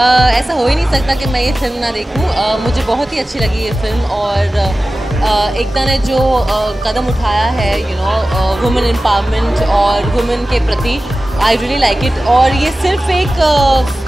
ऐसा हो ही नहीं सकता कि मैं ये फ़िल्म ना देखूँ। uh, मुझे बहुत ही अच्छी लगी ये फ़िल्म और uh, एकता ने जो uh, कदम उठाया है यू नो वुमेन एम्पावरमेंट और वुमेन के प्रति आई रियली लाइक इट और ये सिर्फ़ एक uh,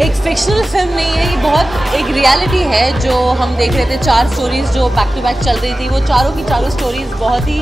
एक फिक्शनल फ़िल्म नहीं है ये बहुत एक रियलिटी है जो हम देख रहे थे। चार स्टोरीज जो बैक टू बैक चल रही थी वो चारों की चारों स्टोरीज बहुत ही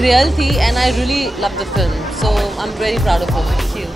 रियल थी and I really love the film so I am very proud of you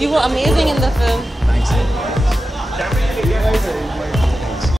you were amazing in the film